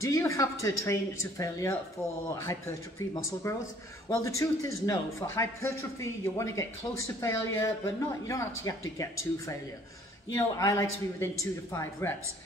do you have to train to failure for hypertrophy muscle growth? Well, the truth is no. For hypertrophy, you want to get close to failure, but not you don't actually have to get to failure. You know, I like to be within two to five reps.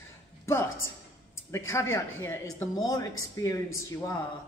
But the caveat here is the more experienced you are,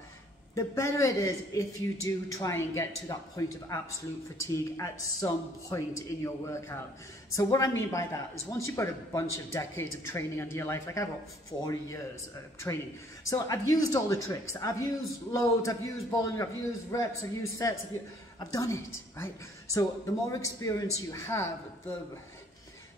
the better it is if you do try and get to that point of absolute fatigue at some point in your workout. So what I mean by that is once you've got a bunch of decades of training under your life, like I've got 40 years of training. So I've used all the tricks. I've used loads, I've used volume, I've used reps, I've used sets, I've, used, I've done it, right? So the more experience you have, the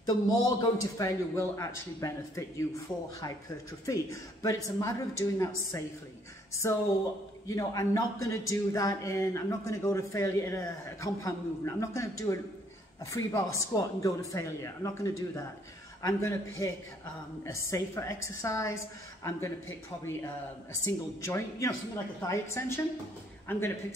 the more going to failure will actually benefit you for hypertrophy. But it's a matter of doing that safely. So, you know, I'm not going to do that in, I'm not going to go to failure in a, a compound movement. I'm not going to do a, a free bar squat and go to failure. I'm not going to do that. I'm going to pick um, a safer exercise. I'm going to pick probably a, a single joint, you know, something like a thigh extension. I'm going to pick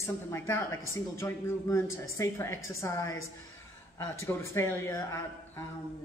something like that, like a single joint movement, a safer exercise uh, to go to failure at um,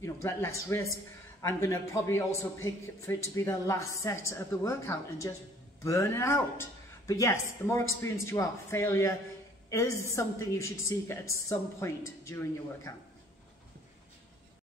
you know less risk. I'm going to probably also pick for it to be the last set of the workout and just burn it out. But yes, the more experienced you are, failure is something you should seek at some point during your workout.